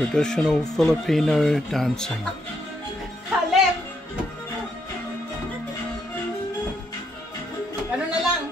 traditional Filipino dancing. Halep! Ano na lang?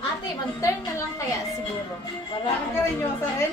Ate, mag-turn na lang kaya siguro. Para Bakit ka rin yung sa akin?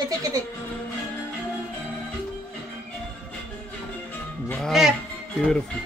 Itik, Wow, Left. beautiful.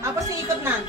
Tapos iikot na.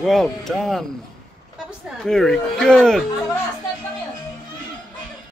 Well done. Tapos na. Very good.